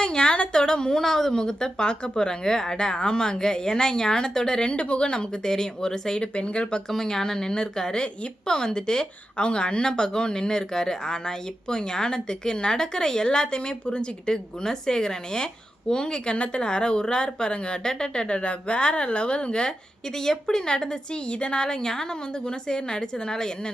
நம்ம ஞானத்தோட மூணாவது முகத்தை பார்க்க போகிறாங்க அட ஆமாங்க. ஏன்னா ஞானத்தோட ரெண்டு முகம் நமக்கு தெரியும். ஒரு சைடு பெண்கள் பக்கமும் ஞானம் நின்று இருக்காரு இப்போ வந்துட்டு அவங்க அண்ணன் பக்கம் நின்று இருக்காரு ஆனால் இப்போ ஞானத்துக்கு நடக்கிற எல்லாத்தையுமே புரிஞ்சுக்கிட்டு குணசேகரனையே ஓங்கி கன்னத்தில் அற உர்றாரு பாருங்க. டடடடடா வேற லெவலுங்க. இது எப்படி நடந்துச்சு? இதனால் ஞானம் வந்து குணசேகர் நடித்ததுனால என்ன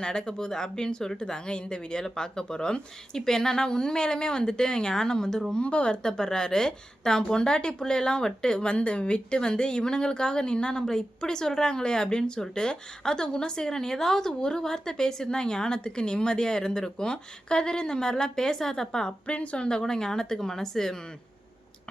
நடக்க போகுது அப்படின்னு சொல்லிட்டு தாங்க இந்த வீடியோவில் பார்க்க போகிறோம் இப்போ என்னன்னா உண்மையிலுமே வந்துட்டு ஞானம் வந்து ரொம்ப வருத்தப்படுறாரு. தான் பொண்டாட்டி பிள்ளையெல்லாம் வட்டு வந்து விட்டு வந்து இவனுங்களுக்காக நின்னா நம்மளை இப்படி சொல்கிறாங்களே அப்படின்னு சொல்லிட்டு அது குணசேகரன் ஏதாவது ஒரு வார்த்தை பேசியிருந்தா ஞானத்துக்கு நிம்மதியாக இருந்திருக்கும். கதிர் இந்த மாதிரிலாம் பேசாதப்பா அப்படின்னு சொன்னால் கூட ஞானத்துக்கு மனசு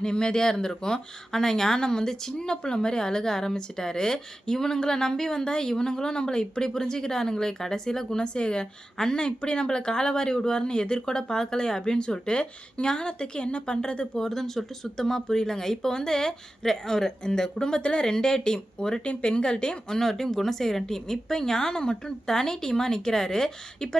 நிம்மதியாக இருந்திருக்கும். ஆனால் ஞானம் வந்து சின்ன பிள்ளை மாதிரி அழுக ஆரம்பிச்சிட்டாரு. இவனுங்களை நம்பி வந்தால் இவனுங்களும் நம்மளை இப்படி புரிஞ்சுக்கிறானுங்களே கடைசியில் குணசேகர் அண்ணன் இப்படி நம்மளை காலவாரி விடுவாருன்னு எதிர்கூட பார்க்கலையே அப்படின்னு சொல்லிட்டு ஞானத்துக்கு என்ன பண்ணுறது போகிறதுன்னு சொல்லிட்டு சுத்தமாக புரியலங்க. இப்போ வந்து ரெ- ஒரு இந்த குடும்பத்தில் ரெண்டே டீம். ஒரு டீம் பெண்கள் டீம் இன்னொரு டீம் குணசேகரன் டீம். இப்போ ஞானம் மட்டும் தனி டீமாக நிற்கிறாரு இப்போ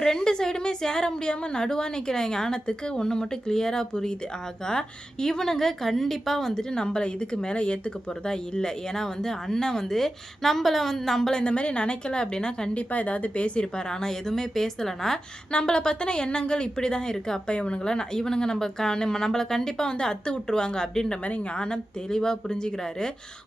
ரெண்டு சைடுமே சேர முடியாமல் நடுவாக நிற்கிற ஞானத்துக்கு ஒன்று மட்டும் கிளியராக புரியுது. ஆகா இவனுங்க கண்டிப்பாக வந்துட்டு நம்மளை இதுக்கு மேலே ஏற்றுக்க போகிறதா இல்லை. ஏன்னா வந்து அண்ணன் வந்து நம்மளை வந்து நம்மளை இந்த மாதிரி நினைக்கல அப்படின்னா கண்டிப்பாக ஏதாவது பேசியிருப்பார். ஆனால் எதுவுமே பேசலைன்னா நம்மளை பற்றின எண்ணங்கள் இப்படி தான் இருக்குது அப்போ இவனுங்களை இவனுங்க நம்ம க நம்ம- நம்மளை கண்டிப்பாக வந்து அத்து விட்டுருவாங்க அப்படின்ற மாதிரி ஞானம் தெளிவாக புரிஞ்சுக்கிறாரு.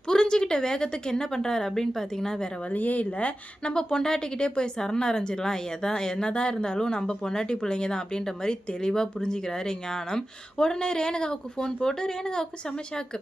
புரிஞ்சுக்கிட்ட வேகத்துக்கு என்ன பண்ணுறாரு அப்படின்னு பார்த்தீங்கன்னா வேற வழியே இல்லை. நம்ம பொண்டாட்டிக்கிட்டே போய் சரணடைஞ்சிடலாம் எதா என்னதான் இருந்தாலும் நம்ம பொண்டாட்டி பிள்ளைங்க தான் அப்படின்ற மாதிரி தெளிவாக புரிஞ்சுக்கிறாரு ஞானம். உடனே ரேணுகாவுக்கு ஃபோன் போட்டு ரேணுகாவுக்கு செம ஷாக்கு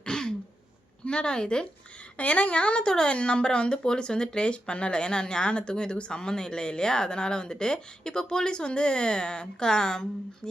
என்னடா இது? ஏன்னா ஞானத்தோட நம்பரை வந்து போலீஸ் வந்து ட்ரேஸ் பண்ணலை. ஏன்னா ஞானத்துக்கும் இதுக்கும் சம்மந்தம் இல்லை இல்லையா? அதனால் வந்துட்டு இப்போ போலீஸ் வந்து கா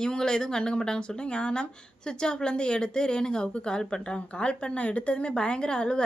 இவங்கள எதுவும் கண்டுக்க மாட்டாங்கன்னு சொல்லிட்டு ஞானம் சுவிட்ச் ஆஃப்லேருந்து எடுத்து ரேணுகாவுக்கு கால் பண்ணுறாங்க கால் பண்ண எடுத்ததுமே பயங்கர அழுவ.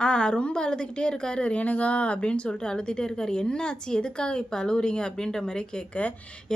ஆ ரொம்ப அழுதுகிட்டே இருக்காரு ரேணுகா அப்படின்னு சொல்லிட்டு அழுதுகிட்டே இருக்காரு. என்னாச்சு? எதுக்காக இப்போ அழுவுறீங்க? அப்படின்ற மாதிரி கேட்க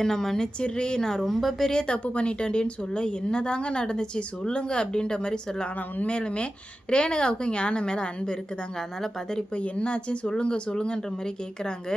என்னை மன்னிச்சிடுறி. நான் ரொம்ப பெரிய தப்பு பண்ணிட்டேன்டின்னு சொல்ல என்னதாங்க நடந்துச்சு? சொல்லுங்க. அப்படின்ற மாதிரி சொல்ல. ஆனால் உண்மையிலுமே ரேணுகாவுக்கு ஞானம் மேலே அன்பு இருக்குதாங்க. அதனால் பதறிப்போ போய் என்னாச்சுன்னு சொல்லுங்க சொல்லுங்கன்ற மாதிரி கேட்குறாங்க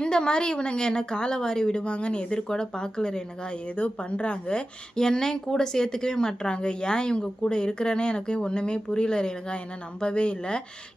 இந்த மாதிரி இவனுங்க என்ன காலை வாரி விடுவாங்கன்னு எதிர்கூட பார்க்கல ரேணுகா. ஏதோ பண்ணுறாங்க என்னையும் கூட சேர்த்துக்கவே பண்ணுறாங்க ஏன் இவங்க கூட இருக்கிறனே எனக்கு ஒன்றுமே புரியல ரேணுகா. என்ன நம்பவே இல்லை.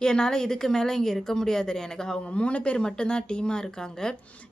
என்னால் இதுக்கு மேலே இங்கே இருக்க முடியாது ரேணுகா. அவங்க மூணு பேர் மட்டும்தான் டீமாக இருக்காங்க.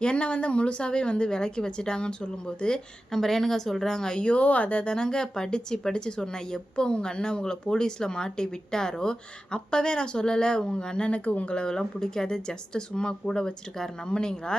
என்னை வந்து முழுசாவே வந்து விலக்கி வச்சுட்டாங்கன்னு சொல்லும்போது நம்ம ரேணுகா சொல்கிறாங்க ஐயோ அதை தானங்க படித்து படித்து சொன்னேன். எப்போ உங்கள் அண்ணன் உங்களை போலீஸில் மாட்டி விட்டாரோ அப்போவே நான் சொல்லலை உங்கள் அண்ணனுக்கு உங்களை பிடிக்காது. ஜஸ்ட்டு சும்மா கூட வச்சுருக்காரு. நம்புனீங்களா?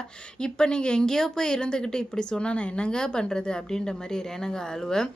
இப்போ நீங்கள் எங்கேயோ போய் இருந்துக்கிட்டு இப்படி சொன்னால் நான் என்னங்க பண்ணுறது அப்படின்ற மாதிரி ரேணுகா அழுவேன்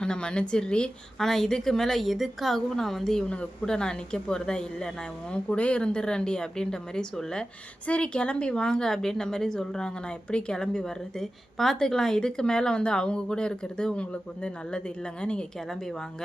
நான் மன்னிச்சிடுறி. ஆனால் இதுக்கு மேலே எதுக்காகவும் நான் வந்து இவனுங்க கூட நான் நிற்க போகிறதா இல்லை. நான் உன் கூட இருந்துடுறேன்டி அப்படின்ற மாதிரி சொல்ல. சரி கிளம்பி வாங்க அப்படின்ற மாதிரி சொல்கிறாங்க நான் எப்படி கிளம்பி வர்றது? பார்த்துக்கலாம் இதுக்கு மேலே வந்து அவங்க கூட இருக்கிறது உங்களுக்கு வந்து நல்லது இல்லைங்க. நீங்கள் கிளம்பி வாங்க.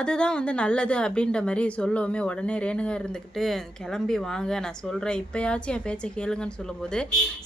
அதுதான் வந்து நல்லது அப்படின்ற மாதிரி சொல்லவுமே உடனே ரேணுகா இருந்துக்கிட்டு கிளம்பி வாங்க. நான் சொல்கிறேன் இப்போயாச்சும் என் பேச்சை கேளுங்கன்னு சொல்லும்போது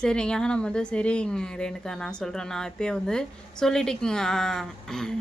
சரி ஞானம் வந்து சரி ரேணுகா நான் சொல்கிறேன் நான் இப்போயே வந்து சொல்லிட்டு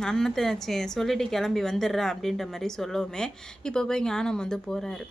அண்ணத்தை சி- சொல்லிட்டு கிளம்பி வந்துடுறேன் அப்படின்ற மாதிரி சொல்லவுமே இப்போ போய் ஞானம் வந்து போகிறாரு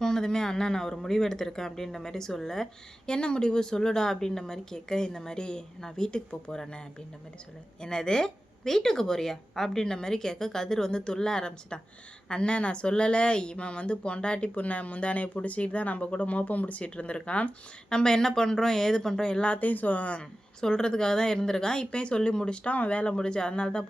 போனதுமே அண்ணா நான் ஒரு முடிவு எடுத்திருக்கேன் அப்படின்ற மாதிரி சொல்ல என்ன முடிவு? சொல்லுடா அப்படின்ற மாதிரி கேட்க இந்த மாதிரி நான் வீட்டுக்கு போக போகிறேனே அப்படின்ற மாதிரி சொல்ல. என்னது? வீட்டுக்கு போறியா? அப்படின்ற மாதிரி கேட்க கதிர் வந்து துள்ள ஆரம்பிச்சிட்டான். அண்ணன் நான் சொல்லலை. இவன் வந்து பொண்டாட்டி புண்ணை முந்தானையை பிடிச்சிட்டு தான் நம்ம கூட மோப்பம் பிடிச்சிட்டு இருந்திருக்கான். நம்ம என்ன பண்ணுறோம் ஏது பண்ணுறோம் எல்லாத்தையும் சொ சொல்கிறதுக்காக தான் இருந்திருக்கான். இப்போயும் சொல்லி முடிச்சுட்டான். அவன் வேலை முடிச்சு அதனால தான்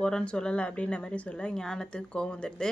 போகிறேன்னு சொல்லலை அப்படின்ற மாதிரி சொல்ல ஞானத்துக்கு கோவம் வந்துடுது.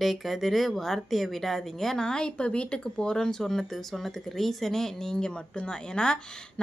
டே கதிர் வார்த்தையை விடாதீங்க. நான் இப்போ வீட்டுக்கு போகிறேன்னு சொன்னதுக்கு சொன்னதுக்கு ரீசனே நீங்கள் மட்டும்தான். ஏன்னா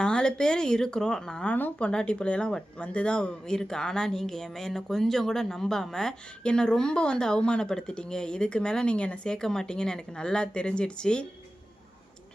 நாலு பேர் இருக்கிறோம். நானும் பொண்டாட்டி பிள்ளையெல்லாம் வட் வந்து தான் இருக்கேன் ஆனால் நீங்கள் என்னை கொஞ்சம் கூட நம்பாமல் என்னை ரொம்ப வந்து அவமானப்படுத்திட்டீங்க. இதுக்கு மேலே நீங்கள் என்னை சேர்க்க மாட்டீங்கன்னு எனக்கு நல்லா தெரிஞ்சிடுச்சு.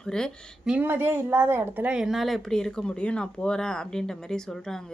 ஒரு நிம்மதியாக இல்லாத இடத்துல என்னால் எப்படி இருக்க முடியும்? நான் போகிறேன் அப்படின்ற மாதிரி சொல்கிறாங்க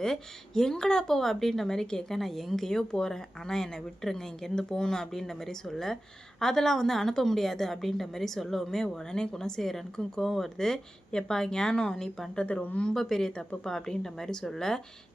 எங்கடா போவ அப்படின்ற மாதிரி கேட்க நான் எங்கேயோ போகிறேன் ஆனால் என்னை விட்டுருங்க. இங்கேருந்து போகணும் அப்படின்ற மாதிரி சொல்ல. அதெல்லாம் வந்து அனுப்ப முடியாது அப்படின்ற மாதிரி சொல்லவுமே உடனே குணசேகரனுக்கும் கோவம் வருது. எப்பா ஞானம் நீ பண்ணுறது ரொம்ப பெரிய தப்புப்பா அப்படின்ற மாதிரி சொல்ல.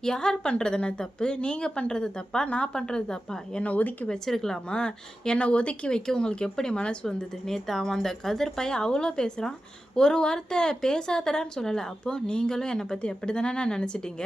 யார் பண்ணுறதுன தப்பு? நீங்கள் பண்ணுறது தப்பா? நான் பண்ணுறது தப்பா? என்னை ஒதுக்கி வச்சிருக்கலாமா? என்னை ஒதுக்கி வைக்க உங்களுக்கு எப்படி மனசு வந்தது? நேற்று அவன் அந்த கதிர் பையன் அவ்வளோ பேசுகிறான் ஒரு வார்த்தை பேசாதடான்னு சொல்லலை. அப்போது நீங்களும் என்னை பற்றி அப்படி தானே நான் நினச்சிட்டீங்க?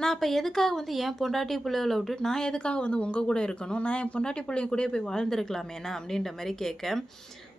நான் அப்போ எதுக்காக வந்து என் பொண்டாட்டி பிள்ளைகளை விட்டு நான் எதுக்காக வந்து உங்கள் கூட இருக்கணும்? நான் என் பொண்டாட்டி பிள்ளைங்க கூட போய் வாழ்ந்துருக்கலாமேண்ணா அப்படின்ற மாதிரி கேட்க.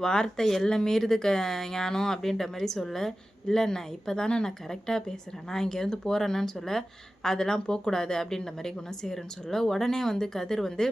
வார்த்தை எல்லாம் மீறுது க ஞானம் அப்படின்ற மாதிரி சொல்ல. இல்லைண்ணா இப்போ தானே நான் கரெக்டாக பேசுகிறேன் நான் இங்கேருந்து போகிறேன்னு சொல்ல. அதெல்லாம் போகக்கூடாது அப்படின்ற மாதிரி குணசேகரன் சொல்ல. உடனே வந்து கதிர் வந்து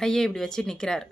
கையை இப்படி வச்சு நிற்கிறார்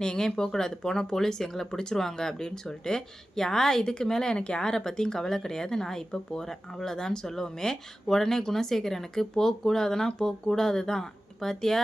நீ எங்கேயும் போகக்கூடாது. போனால் போலீஸ் எங்களை பிடிச்சிருவாங்க அப்படின்னு சொல்லிட்டு யா இதுக்கு மேலே எனக்கு யாரை பற்றியும் கவலை கிடையாது. நான் இப்போ போகிறேன் அவ்வளோதான் சொல்லவுமே உடனே குணசேகரனுக்கு போகக்கூடாதுன்னா போகக்கூடாது தான் பார்த்தியா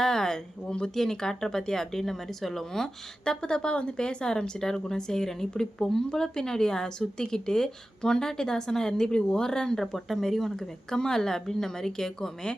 உன் புத்தியை நீ காட்டுற பார்த்தியா அப்படின்ற மாதிரி சொல்லவும் தப்பு தப்பாக வந்து பேச ஆரம்பிச்சிட்டாரு குணசேகரன். இப்படி பொம்பளை பின்னாடி சுற்றிக்கிட்டு பொண்டாட்டி தாசனாக இருந்து இப்படி ஓடுறன்ற பொட்டை மாரி உனக்கு வெக்கமாக இல்லை? அப்படின்ற மாதிரி கேட்கவுமே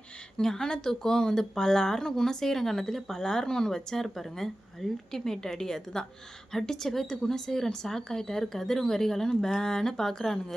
ஞான தூக்கம் வந்து பலார்னு குணசேகரன் கண்ணத்துல பலார்னு ஒன்று வச்சாரு இருப்பாருங்க அல்டிமேட் அடி அதுதான். அடித்த வைத்து குணசேகரன் ஷாக் ஆகிட்டார் கதிரும் கரிகாலன்னு பேனு பார்க்குறானுங்க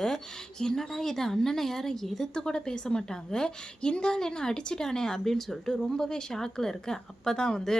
என்னடா இது? அண்ணனை யாரும் எதிர்த்து கூட பேச மாட்டாங்க. இந்த ஆள் என்ன அடிச்சிட்டானே அப்படின்னு சொல்லிட்டு ரொம்பவே ஷாக்கில் இருக்கேன் அப்போ தான் வந்து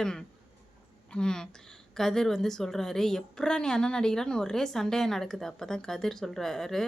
கதிர் வந்து சொல்கிறாரு எப்படா நீ அண்ணன் நடிக்கிறான்னு ஒரே சண்டையாக நடக்குது. அப்போ தான் கதிர் சொல்கிறாரு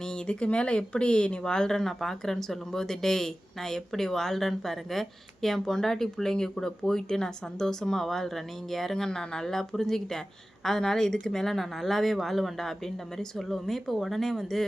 நீ இதுக்கு மேலே எப்படி நீ வாழ்கிறன்னு நான் பார்க்குறேன்னு சொல்லும்போது டேய் நான் எப்படி வாழ்கிறேன்னு பாருங்கள் என் பொண்டாட்டி பிள்ளைங்க கூட போயிட்டு நான் சந்தோஷமாக வாழ்கிறேன் நீங்கள் யாருங்க? நான் நல்லா புரிஞ்சுக்கிட்டேன். அதனால் இதுக்கு மேலே நான் நல்லாவே வாழுவேண்டா அப்படின்ற மாதிரி சொல்லவுமே இப்போ உடனே வந்து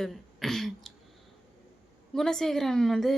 குணசேகரன் வந்து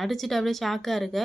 அடிச்சுட்டு அப்படியே ஷாக்காக இருக்க.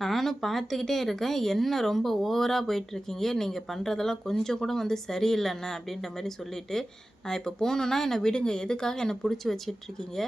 நானும் பார்த்துக்கிட்டே இருக்கேன். என்ன ரொம்ப ஓவராக போயிட்டுருக்கீங்க? நீங்கள் பண்ணுறதெல்லாம் கொஞ்சம் கூட வந்து சரியில்லைண்ணே அப்படின்ற மாதிரி சொல்லிவிட்டு நான் இப்போ போகணுன்னா என்னை விடுங்க. எதுக்காக என்னை பிடிச்சி வச்சிட்ருக்கீங்க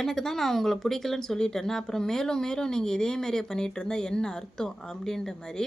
எனக்கு தான் நான் உங்களை பிடிக்கலன்னு சொல்லிட்டேன்னா அப்புறம் மேலும் மேலும் நீங்கள் இதே மாதிரியே பண்ணிகிட்டு இருந்தால் என்ன அர்த்தம்? அப்படின்ற மாதிரி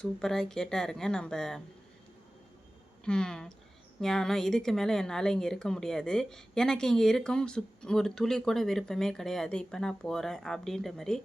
சூப்பராக கேட்டாருங்க நம்ம ஞானம் இதுக்கு மேலே என்னால் இங்கே இருக்க முடியாது. எனக்கு இங்கே இருக்கும் சுத் ஒரு துளி கூட விருப்பமே கிடையாது. இப்போ நான் போகிறேன் அப்படின்ற மாதிரி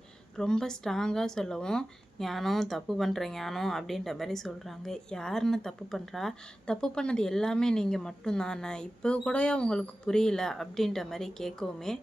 ரொம்ப ஸ்ட்ராங்காக சொல்லவும் ஞானம் தப்பு பண்ணுற ஞானம் அப்படின்ற மாதிரி சொல்கிறாங்க யாருன்னு தப்பு பண்ணுறா தப்பு பண்ணது எல்லாமே நீங்கள் மட்டும்தானே? இப்போ கூட உங்களுக்கு புரியல அப்படின்ற மாதிரி கேட்கவுமே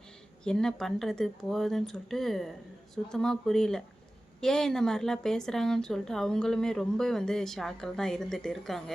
என்ன பண்ணுறது போகுதுன்னு சொல்லிட்டு சுத்தமாக புரியல. ஏன் இந்த மாதிரிலாம் பேசுகிறாங்கன்னு சொல்லிட்டு அவங்களுமே ரொம்ப வந்து ஷாக்கில் தான் இருந்துகிட்டு இருக்காங்க.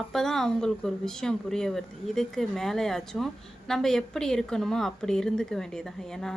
அப்போ தான் அவங்களுக்கு ஒரு விஷயம் புரிய வருது. இதுக்கு மேலேயாச்சும் நம்ம எப்படி இருக்கணுமோ அப்படி இருந்துக்க வேண்டியதாக ஏன்னா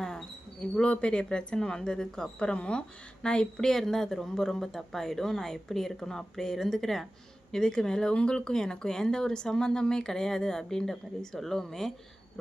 இவ்வளோ பெரிய பிரச்சனை வந்ததுக்கு அப்புறமும் நான் இப்படியே இருந்தால் அது ரொம்ப ரொம்ப தப்பாயிடும். நான் எப்படி இருக்கணும் அப்படியே இருந்துக்கிறேன். இதுக்கு மேலே உங்களுக்கும் எனக்கும் எந்த ஒரு சம்மந்தமே கிடையாது அப்படின்ற மாதிரி சொல்லவுமே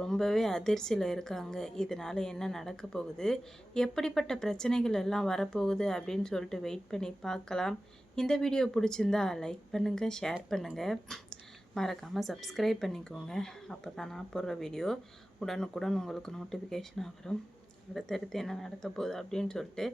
ரொம்பவே அதிர்ச்சியில் இருக்காங்க. இதனால் என்ன நடக்க போகுது? எப்படிப்பட்ட பிரச்சனைகள் எல்லாம் வரப்போகுது அப்படின்னு சொல்லிட்டு வெயிட் பண்ணி பார்க்கலாம். இந்த வீடியோ பிடிச்சிருந்தா லைக் பண்ணுங்கள் ஷேர் பண்ணுங்கள் மறக்காமல் சப்ஸ்கிரைப் பண்ணிக்கோங்க. அப்போ தான் நான் போடுற வீடியோ உடனுக்குடன் உங்களுக்கு நோட்டிஃபிகேஷனாக வரும் அடுத்தடுத்து என்ன நடக்க போகுது அப்படின்னு சொல்லிட்டு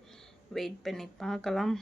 வெயிட் பண்ணி பார்க்கலாம்.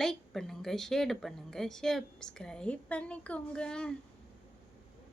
லைக் பண்ணுங்கள் ஷேடு பண்ணுங்கள் சப்ஸ்கிரைப் பண்ணிக்கோங்க.